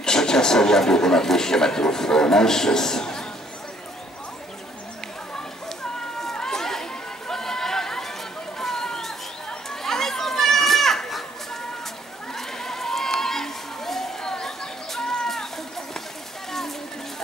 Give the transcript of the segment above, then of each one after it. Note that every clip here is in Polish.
Trzecia seria biegu na 200 metrów e, mężczyzn.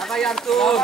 Dawaj Artur!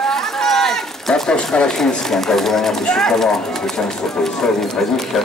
Bartosz Karasiński, angażowania wyścigowo zwycięstwo Polisowi 20